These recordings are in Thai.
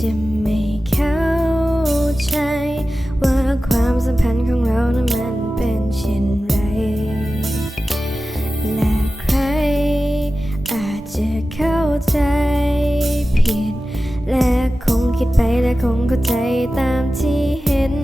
จะไม่เข้าใจ ว่าความสัมพันธ์ของเรานั้นมันเป็นเช่นไร และใครอาจจะเข้าใจผิด และคงคิดไปและคงเข้าใจตามที่เห็น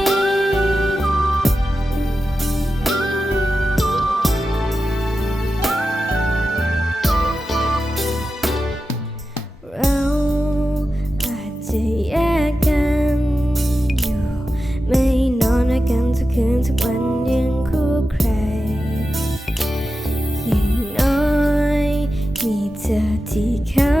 เธอที่เข้า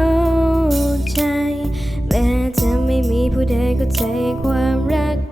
ใจ แม้จะไม่มีผู้ใดเข้าใจความรัก